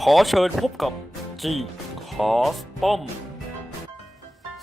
ขอเชิญพบกับ G Custom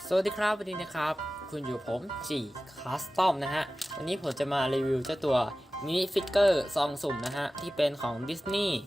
สวัสดีครับวันนี้นะครับ คุณอยู่ผมจีคาสตอมนะฮะ วันนี้ผมจะมารีวิวเจ้าตัวมินิฟิกเกอร์ซองสุ่มนะฮะ ที่เป็นของดิสนีย์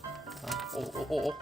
โอ้โอ้โอ้โอ้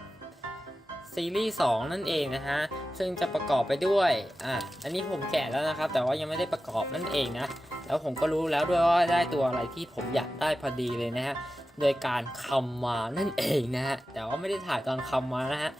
ซีรีส์2นั่นเองนะฮะ ซึ่งจะประกอบไปด้วย อะ อันนี้ผมแกะแล้วนะครับ แต่ว่ายังไม่ได้ประกอบนั่นเองนะ แล้วผมก็รู้แล้วด้วยว่าได้ตัวอะไรที่ผมอยากได้พอดีเลยนะฮะโดยการคำมานั่นเองนะฮะแต่ว่าไม่ได้ถ่ายตอนคำมานะฮะ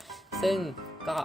ซึ่งก็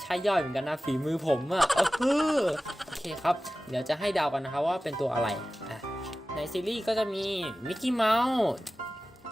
ใช่ย่อยเหมือนกันนะฝีมือผมอะเออโอเคครับ เดี๋ยวจะให้ดาวกันนะครับว่าเป็นตัวอะไรอะในซีรีส์ก็จะมีมิกกี้เมาส์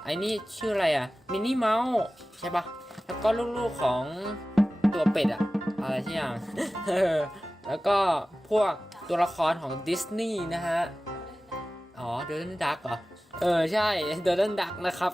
ไอ้นี่ชื่ออะไรอะมินนี่เมาส์ใช่ปะแล้วก็ลูกๆของตัวเป็ดอะอะไรที่อย่างแล้วก็พวก ตัวละครของดิสนีย์นะฮะ อ๋อเดนดักเหรอ เออ ใช่เดนดักนะครับ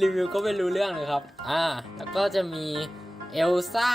รีวิวก็ไม่รู้เรื่องเลยครับ อ่า แล้วก็จะมีเอลซ่า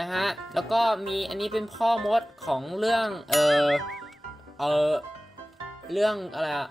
นะฮะ แล้วก็มีอันนี้เป็นพ่อมดของเรื่อง เออเออเรื่องอะไรอะ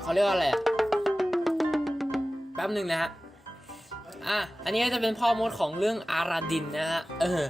เขาเรียกว่าอะไรอะแป๊บหนึ่งนะฮะ อะ อันนี้ก็จะเป็นพ่อมดของเรื่องอาราดินนะฮะ เออ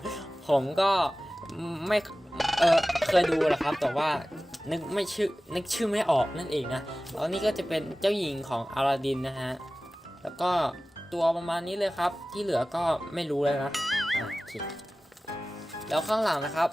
ผมก็ ไม่เออเคยดูแหละครับ แต่ว่านึกไม่ชื่อนึกชื่อไม่ออกนั่นเองนะแล้วนี่ก็จะเป็นเจ้าหญิงของอาราดินนะฮะแล้วก็ตัวประมาณนี้เลยครับ ที่เหลือก็ไม่รู้เลยนะอะโอเคแล้วข้างหลังนะครับ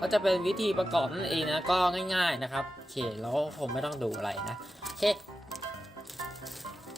ก็จะเป็นวิธีประกอบนั่นเองนะก็ง่าย ๆนะครับโอเคแล้วผมไม่ต้องดูอะไรนะโอเค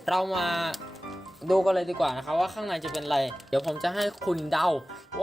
เรามา ดูกันเลยดีกว่านะครับว่าข้างในจะเป็นอะไร เดี๋ยวผมจะให้คุณเดา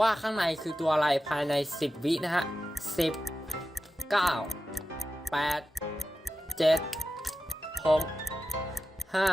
ว่าข้างในคือตัวอะไรภายใน 10 วินะฮะ10 9 8 7 6ห้า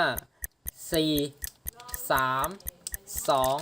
สี่สามสอง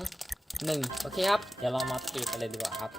หนึ่งโอเคครับ เดี๋ยวเรามาเทกันเลยดีกว่าครับ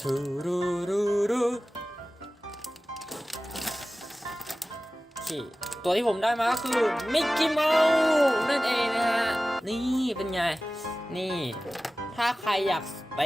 ทูรูรูรูโอเค ตัวที่ผมได้มาก็คือมิกกี้เมาส์นั่นเองนะฮะ นี่เป็นไง นี่ ถ้าใครอยากไป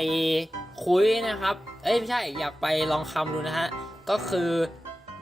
คุยนะครับ เอ้ยไม่ใช่อยากไปลองคำดูนะฮะ ก็คือ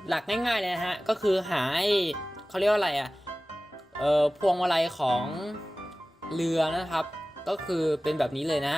หลักง่ายๆเลยนะฮะ ก็คือหาไอ้เขาเรียกว่าอะไรอะ่ะเอ่อพวงมาลัยของเรือนะครับ ก็คือเป็นแบบนี้เลยนะ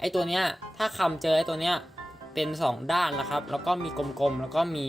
ไอตัวเนี้ยถ้าคำเจอไอตัวเนี้ยเป็น 2 ด้านนะครับ แล้วก็มีกลมๆ แล้วก็มี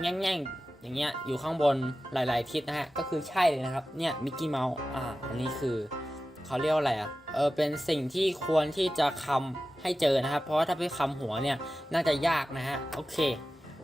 แง่งๆ อย่างเงี้ยอยู่ข้างบนหลาย ๆ ทิศนะฮะก็คือใช่เลยนะครับเนี่ยมิกกี้เมาส์อ่าอันนี้คือเขาเรียกว่าอะไรอะเออเป็นสิ่งที่ควรที่จะคำให้เจอนะครับ เพราะว่าถ้าไปคำหัวเนี่ยน่าจะยากนะฮะโอเค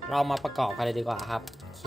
เรามาประกอบกันเลยดีกว่าครับโอเค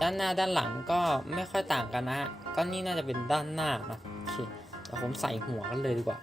ด้านหน้าด้านหลังก็ไม่ค่อยต่างกันนะฮะก็นี่น่าจะเป็นด้านหน้านะโอเคเดี๋ยวผมใส่หัวกันเลยดีกว่า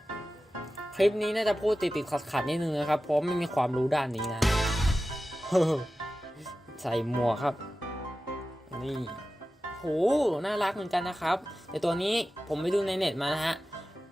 คลิปนี้น่าจะพูดติดติดขัดขัดนิดนึงนะครับเพราะไม่มีความรู้ด้านนี้นะ ใส่หมวกครับ นี่โหน่ารักเหมือนกันนะครับ แต่ตัวนี้ผมไปดูในเน็ตมานะฮะ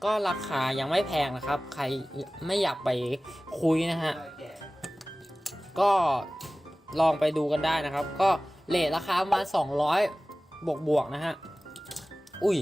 ก็ราคายังไม่แพงนะครับ ใครไม่อยากไปคุยนะฮะ ก็ลองไปดูกันได้นะครับ ก็เลทราคาประมาณ200 บวกบวกๆนะฮะ อุ้ย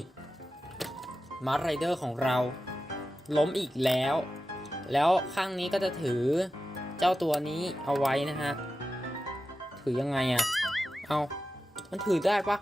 มาร์ไรเดอร์ของเรา ล้มอีกแล้ว แล้วข้างนี้ก็จะถือเจ้าตัวนี้เอาไว้นะฮะ ถือยังไงอะเอามันถือได้ปะ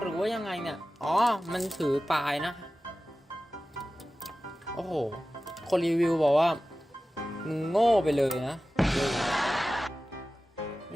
หรือว่ายังไงเนี่ย อ๋อ มันถือปลายนะ โอ้โห คนรีวิวบอกว่า มึงโง่ไปเลยนะ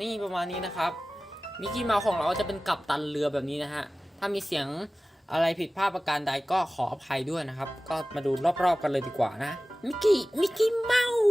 นี่ประมาณนี้นะครับ มิกกี้เมาของเราจะเป็นกัปตันเรือแบบนี้นะฮะ ถ้ามีเสียงอะไรผิดพลาดประการใดก็ขออภัยด้วยนะครับ ก็มาดูรอบๆกันเลยดีกว่านะ มิกกี้ มิกกี้เมาส์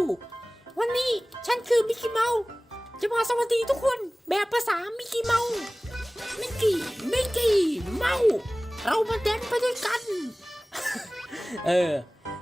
วันนี้ฉันคือมิกกี้เมาส์จะมาสวัสดีทุกคนแบบภาษามิกกี้เมาส์มิกกี้มิกกี้เมาส์เรามาแดนไปด้วยกัน เออ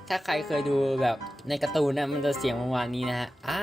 ถ้าใครเคยดูแบบในการ์ตูนนะมันจะเสียงประมาณนี้นะฮะอ่า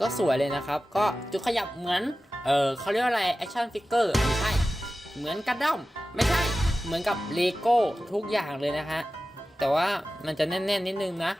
ก็สวยเลยนะครับ ก็จุดขยับเหมือน เออเขาเรียกว่าอะไรแอคชั่นฟิกเกอร์ไม่ใช่ เหมือนกระด้อมไม่ใช่ เหมือนกับเลโก้ทุกอย่างเลยนะฮะแต่ว่ามันจะแน่นๆนิดนึงนะ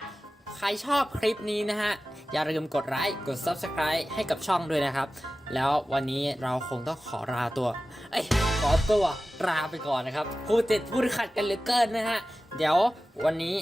ใครชอบคลิปนี้นะฮะ อย่าลืมกดไลค์กด Subscribe ให้กับช่องด้วยนะครับ แล้ววันนี้เราคงต้องขอลาตัว เอ้ย ขอตัวลาไปก่อนนะครับพูดติดพูดขัดกันเหลือเกินนะฮะ เดี๋ยววันนี้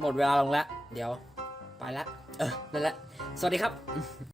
หมดเวลาลงแล้ว เดี๋ยวไปละเออนั่นแหละ สวัสดีครับ